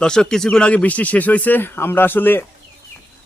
দর্শক কিছুক্ষণ আগে বৃষ্টি শেষ হয়েছে। আমরা আসলে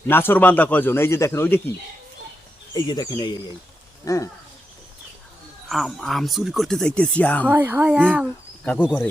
নাচর বান্দা কজন এই যে দেখেন ওইটা কি? এই যে দেখেন এই এই হ্যাঁ? আম আম চুরি করতে যাইতেছি আম। হয় আম। কাকু করে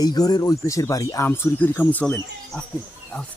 এই ঘরের ওই পেশের বাড়ি আম চুরি করে কামু চলেন। আজকে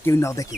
কেউ নাও দেখে।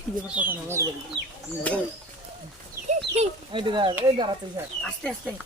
আস্তে আস্তে এই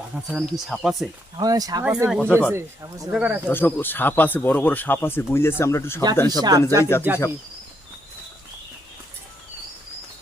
বাগান সাগানে কি সাপ আছে? হ্যাঁ সাপ আছে হয়, হয়। অজগর। বুঝেছে সাপ আছে অজগর আছে। দর্শক সাপ আছে বড় বড় সাপ আছে বুঝলেছে আমরা একটু সাবধানে সাবধানে যাই জাতি, জাতি সাপ। কিন্তু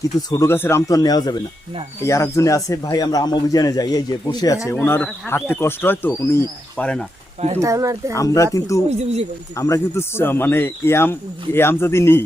কিন্তু ছোট গাছের আম তো আর নেওয়া যাবে না। না। এই আর একজনে আছে ভাই আমরা আম অভিযানে যাই এই যে বসে আছে ওনার হাঁটতে কষ্ট হয় তো উনি পারে না। কিন্তু আমরা কিন্তু আমরা কিন্তু মানে এ আম এ আম যদি নিই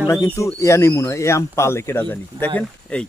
আমরা কিন্তু এ নিমু না এ আম পালে কেটা জানি। দেখেন এই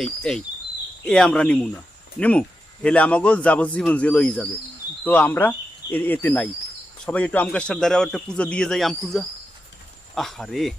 এই এই। এ আমরা নিমু না। নিমু হেলে আমাকেও যাবজ্জীবন জেলই যাবে। তো আমরা এতে নাই। সবাই একটু আম গাছটার দ্বারা একটা পুজো দিয়ে যাই আম পূজা। আহারে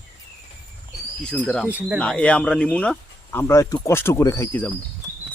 কি সুন্দর আম। না এ আমরা নিমু না আমরা একটু কষ্ট করে খাইতে যাব।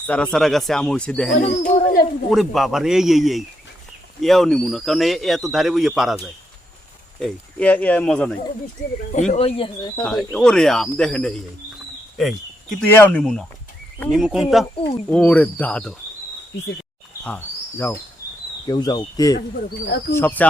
সারা সারা গাছে আম হয়েছে দেখেন। ওরে বাবা রে এই এই এই। এও নিমু না কারণ এ- এত ধারে বইয়ে পারা যায়। এই এ মজা নাই। হ্যাঁ, ওরে আম দেখেন এই। এই কিন্তু এও নিমু না। নিমু কোনটা ওরে দাদো হ্যাঁ যাও কেউ যাও কে সবচেয়ে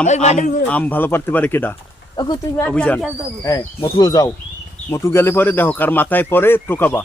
আম ভালো পারতে পারে কেডা অভিযান হ্যাঁ মটুও যাও মটু গেলে পরে দেখো কার মাথায় পরে টোকাবা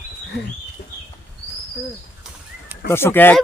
দর্শক এক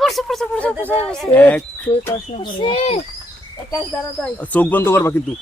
চোখ বন্ধ করবা কিন্তু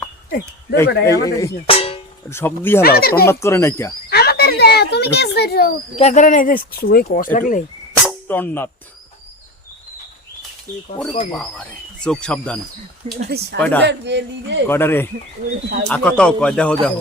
শব্দ দিয়ে হালাও তন্নাত করে নাই তুমি কেস ধরো যে কষ্ট লাগলে। চোখ সাবধান। কয়টা বেলি কয়টা রে? আর কত? কয় দেখো দেখো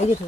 এই যে তো।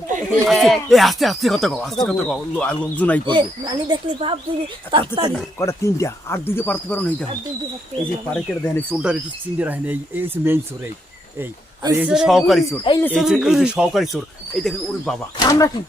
এ আস্তে আস্তে কত কও আস্তে কত কও লোকজন আই পড়বে। নানি দেখলে ভাব তুই তাড়াতাড়ি কয়টা তিনটা। আর দুইটা পারতে পারো না এই দেখো দুই দুই এই যে পারে এই চোরটার একটু চিনতে রাখেন এই এই মেইন চোর এই এই। আর এই এই যে সহকারী চোর এই যে এই যে চোরের এই যে গুরু। সহকারী চোর এই দেখেন ওরে বাবা। আমরা কি?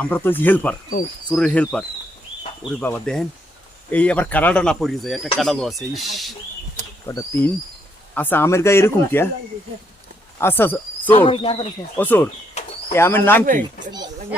আমরা তো হেল্পার চোরের হেল্পার ওরে বাবা দেখেন এই আবার কাটাটা না পড়ে যায় একটা কাটালো আছে ইস। কটা তিন। আচ্ছা আমের গায়ে এরকম কি হ্যাঁ? আচ্ছা আচ্ছা, চোর। আমরা কি আর পারিস না। ও চোর। এই আমের নাম কি?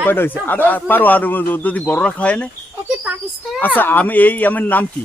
কয়টা হয়েছে আর পারো আর যদি বড়রা খায় না? আচ্ছা আমি এই আমের নাম কি?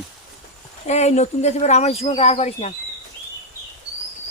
এই নতুন দেশে আমার সময় আর পারিস না।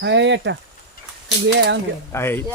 হ্যাঁ এই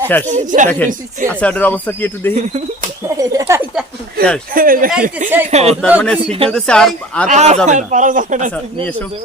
শেষ। দেখেন আচ্ছা এটার অবস্থা কি একটু দেখি? শেষ। তার মানে সিগন্যাল দিচ্ছে আর আর পারা যাবে না। পারা যাবে না আচ্ছা নিয়ে এসো। দে,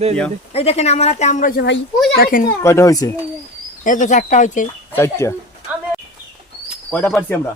দে, নিও। দে। এই দেখেন আমার হাতে আম রয়েছে ভাই। দেখেন। কয়টা হয়েছে? এই তো চারটা হয়েছে। চারটা। কয়টা পারছি আমরা?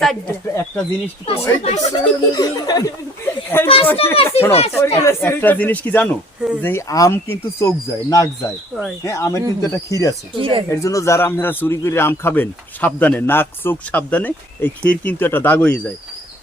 একটা- একটা জিনিস কি শোনো একটা জিনিস কি জানো? যে এই আম কিন্তু চোখ যায় নাক যায়। হ্যাঁ। আমের কিন্তু একটা ক্ষীর আছে। এর জন্য যারা আপনারা চুরি করে আম খাবেন সাবধানে নাক চোখ সাবধানে এই ক্ষীর কিন্তু একটা দাগ হয়ে যায়।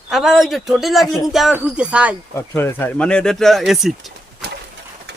আবার ওই যে ঠোঁটে লাগলে কিন্তু আবার খুলতে চাই। অক্ষরে ছাই। মানে এটা একটা অ্যাসিড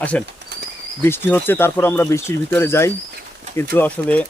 আসেন। বৃষ্টি হচ্ছে তারপর আমরা বৃষ্টির ভিতরে যাই। কিন্তু আসলে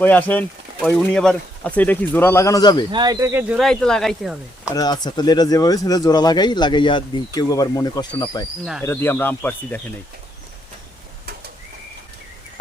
ওই আসেন? ওই উনি আবার আচ্ছা এটা কি জোড়া লাগানো যাবে? হ্যাঁ এটাকে জোড়াই তো লাগাইতে হবে। আরে আচ্ছা তাহলে এটা যেভাবে সেটা জোড়া লাগাই লাগাইয়া দিই কেউ আবার মনে কষ্ট না পায়। এটা দিয়ে আমরা আম পারছি দেখে নেই।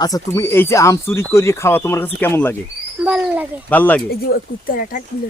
আচ্ছা তুমি এই যে আম চুরি করিয়ে খাওয়া তোমার কাছে কেমন লাগে? ভালো লাগে। ভালো লাগে? এই যে কুত্তার অ্যাটাক দিল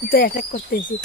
কুত্তা অ্যাটাক করতে এসে।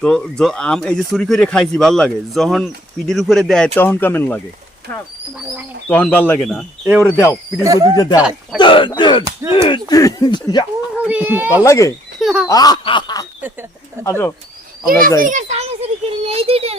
তো আম এই যে চুরি করে খাইছি ভালো লাগে? যখন পিঠির উপরে দেয় তখন কেমন লাগে? তখন ভালো লাগে না। এ ওরে দাও পিঠির উপরে দুইটা দাও। ভালো লাগে? আসো আমরা যাই।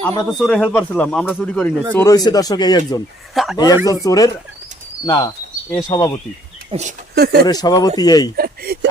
আমরা তো চোরের হেল্পার ছিলাম আমরা চুরি করি না চোর হয়েছে দর্শক এই একজন। এই একজন চোরের না এ সভাপতি। চোরের সভাপতি এই।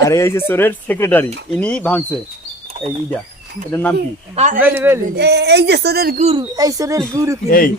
আর এই হচ্ছে চোরের সেক্রেটারি ইনি ভাঙছে। এই ইডা এটার নাম কি? এই যে চোরের গুরু এই চোরের গুরু এই।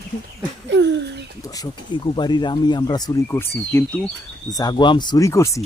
দর্শক এগো বাড়ির আমি আমরা চুরি করছি কিন্তু জাগো আম চুরি করছি।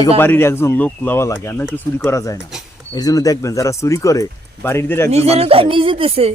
এগো বাড়ির একজন লোক লওয়া লাগে আর নয়তো চুরি করা যায় না। এর জন্য দেখবেন যারা চুরি করে বাড়িদের একজন নিজে দেশে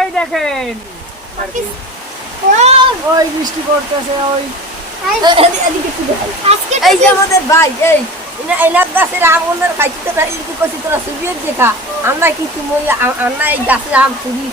এই দেখেন। ওই বৃষ্টি পড়তেছে ওই। এই যে আমাদের ভাই এই এনার গাছের আম ওনার তোরা দেখা আমরা কি তুমি আমরা এই গাছের আম চুরি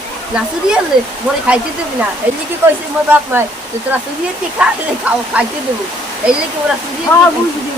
খাইতে দেবি না। এই লিখে কইছে মোর বাপ মাই যে তোরা চুরিয়ে কি খা খাও খাইতে দেবো। এই লিখে ওরা হ্যাঁ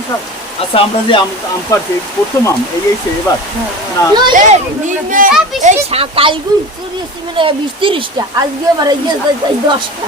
সব। আচ্ছা আমরা যে আম আম পারছি প্রথম আম এই এই সে এবার এই কালগু মানে বিশ তিরিশটা। আজকে আবার এই দশটা।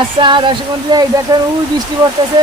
আচ্ছা দর্শক বন্ধু এই দেখেন ওই বৃষ্টি পড়তেছে।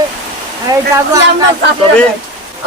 এই তারপর আমরা তবে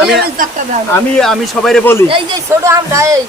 আমি আমি আমি আমি সবাইরে বলি। এই যে ছোট আমরা এই।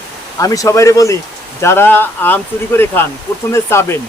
আমি সবাইরে বলি যারা আম চুরি করে খান প্রথমে চাবেন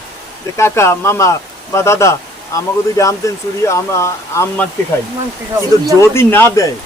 যে কাকা মামা বা দাদা আমাকে দুইটা আম দেন চুরি আম আম মারতে খাই। কিন্তু যদি না দেয়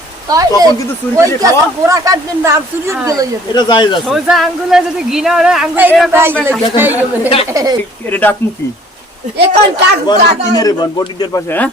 তখন কিন্তু চুরি করে খাওয়া পোড়া কাটবেন না আম গেল যাবে এটা যায় যাচ্ছে সোজা আঙ্গুলে যদি ওরে আঙ্গুল। এটা ডাকমুখি। এখন বল টাক কিনে বন বডিদের পাশে হ্যাঁ?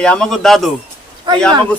এই আমাকে দাদু। এই আমাকে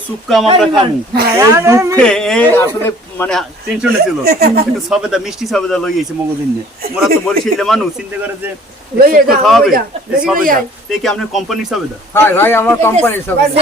আমরা খামু। এই দুঃখে আসলে মানে টেনশনে ছিল। একটু সবেদা মিষ্টি সবেদা লই মগদিন মোরা তো মানুষ চিন্তা করে যে সবেদা সবেদা?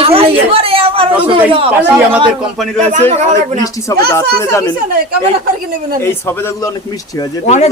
আমাদের কোম্পানি রয়েছে অনেক মিষ্টি সবেদা আসলে জানেন এই- এই সবেদাগুলো অনেক মিষ্টি হয় অনেক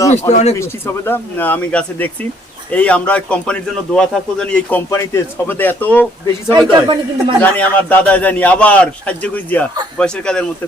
মিষ্টি সবেদা আমি গাছে দেখছি। এই আমরা কোম্পানির জন্য দোয়া থাকতো জানি এই কোম্পানিতে সবেদা এত বেশি হয়। মানে- জানি আমার দাদা জানি আবার সাহায্য গুজিয়া বয়সের কাদের মধ্যে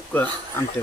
আনতে।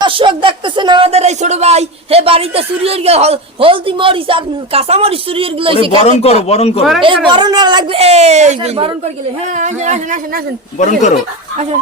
দর্শক দেখতেছেন আমাদের এই ছোট ভাই হে বাড়িতে গেল হলদি মরিচ আর কাঁচা মরিচ চুরিয়ে গেল বরণ করো বরণ করো। বরণ- এই বরণ আর লাগবে এই বরণ করে গেলে। হ্যাঁ আসেন আসেন আসেন আসেন। বরণ করো। আসেন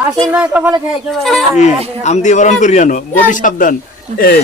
আসেন। না কপালে খাই আম দিয়ে বরণ করি জানো বডি সাবধান। এই।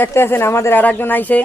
দেখতে আছেন আমাদের আর একজন আইছে।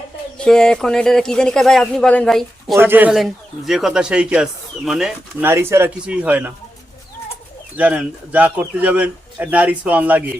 সে এখন এটা কি জানি ভাই আপনি বলেন ভাই ওই যে বলেন। যে কথা সেই কাজ মানে নারী ছাড়া কিছুই হয় না। জানেন যা করতে যাবেন নারী সোয়ান লাগে।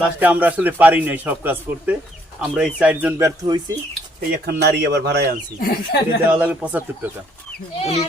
লাস্টে আমরা আসলে পারি নাই সব কাজ করতে। আমরা এই চারজন ব্যর্থ হয়েছি এই এখন নারী আবার ভাড়ায় আনছি। দেওয়া লাগবে পঁচাত্তর টাকা। উনি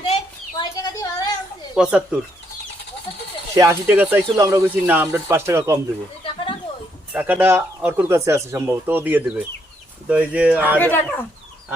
পঁচাত্তর। সে আশি টাকা চাইছিল আমরা বলছি না আমরা পাঁচ টাকা কম দেবো। টাকাটা অর্কুর কাছে আছে সম্ভবত ও দিয়ে দেবে। তো এই যে আর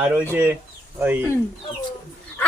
আর ওই যে ওই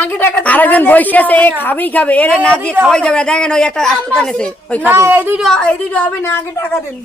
আগে টাকা আরেকজন বসে আছে খাবেই খাবে এর না দিয়ে খাওয়াই যাবে না দেখেন ওই একটা আস্তে নেছে ওই খাবে। এই দুইটা এই দুইটা হবে না আগে টাকা দেন।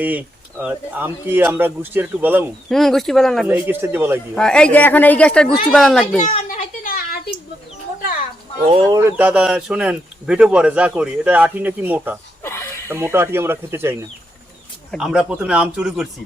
এই আম কি আমরা গোষ্ঠী একটু বলাবো? হুম গুষ্টি বাদাম লাগবে। এই কেসটা যে বলাই দিও। হ্যাঁ, এই যে এখন এই গুষ্টি বাদাম লাগবে। ওরে দাদা শোনেন ভেটো পরে যা করি এটা আটি নাকি মোটা? তা মোটা আটি আমরা খেতে চাই না। আমরা প্রথমে আম চুরি করছি।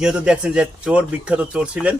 যেহেতু দেখছেন যে চোর বিখ্যাত চোর ছিলেন।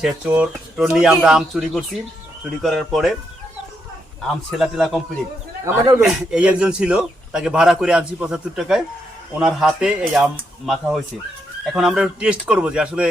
সে চোর চোর নিয়ে আমরা আম চুরি করছি। চুরি করার পরে আম ছেলা টেলা কমপ্লিট এই একজন ছিল তাকে ভাড়া করে আনছি পঁচাত্তর টাকায়। ওনার হাতে এই আম মাখা হয়েছে। এখন আমরা একটু টেস্ট করব যে আসলে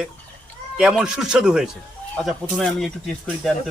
কেমন সুস্বাদু হয়েছে। আচ্ছা প্রথমে আমি একটু টেস্ট করি দেন তো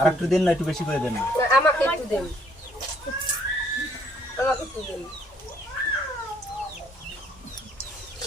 আর একটু দেন না একটু বেশি করে দেন না। আমাকে একটু দেন। আমাকে একটু দেন।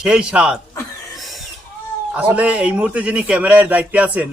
সেই স্বাদ। আসলে এই মুহূর্তে যিনি ক্যামেরার দায়িত্বে আছেন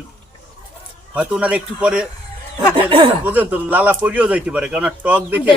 হয়তো ওনার একটু পরে পর্যন্ত লালা পড়িয়েও যাইতে পারে কারণ টক দেখে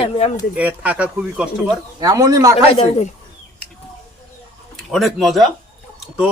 থাকা খুবই কষ্টকর। এমনই মাখাইছে। অনেক মজা। তো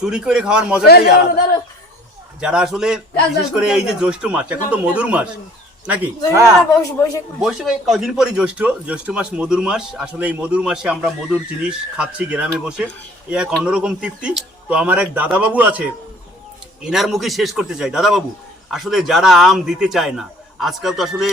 চুরি করে খাওয়ার মজাটাই আলাদা। যারা আসলে বিশেষ করে এই যে জ্যৈষ্ঠ মাস এখন তো মধুর মাস। নাকি? হ্যাঁ। বসে বসে। কদিন পরে জ্যৈষ্ঠ জ্যৈষ্ঠ মাস মধুর মাস। আসলে এই মধুর মাসে আমরা মধুর জিনিস খাচ্ছি গ্রামে বসে। এ এক অন্যরকম তৃপ্তি। তো আমার এক দাদাবাবু আছে। এনার মুখে শেষ করতে চাই। দাদাবাবু আসলে যারা আম দিতে চায় না আজকাল তো আসলে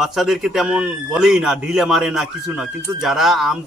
বাচ্চাদেরকে তেমন বলেই না ঢিলে মারে না কিছু না। কিন্তু যারা আম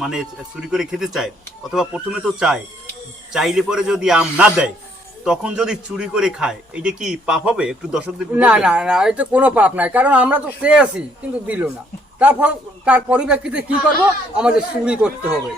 মানে চুরি করে খেতে চায় অথবা প্রথমে তো চায় চাইলে পরে যদি আম না দেয় তখন যদি চুরি করে খায় এটা কি পাপ হবে? একটু দর্শকদের না না না এটা কোনো পাপ নাই। কারণ আমরা তো চেয়েছি কিন্তু দিল না। তারপর তার পরিপ্রেক্ষিতে কি করব? আমাদের চুরি করতে হবে।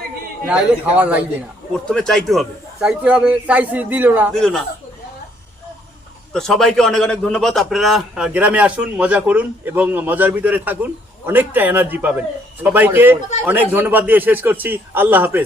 নাইলে খাওয়া যাইবে না। প্রথমে চাইতে হবে। চাইতে হবে চাইছি দিল না। দিল না। তো সবাইকে অনেক অনেক ধন্যবাদ। আপনারা গ্রামে আসুন মজা করুন এবং মজার ভিতরে থাকুন। অনেকটা এনার্জি পাবেন। সবাইকে অনেক ধন্যবাদ দিয়ে শেষ করছি। আল্লাহ হাফেজ।